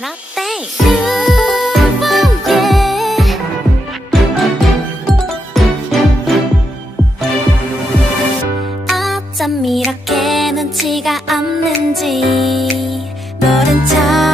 that I think. 이렇게 눈치가 없는지 모른 척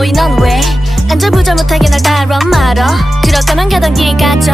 어이 넌 왜? 안절부절 못하게 날 따라 말어. 들었거나 가던 길 가죠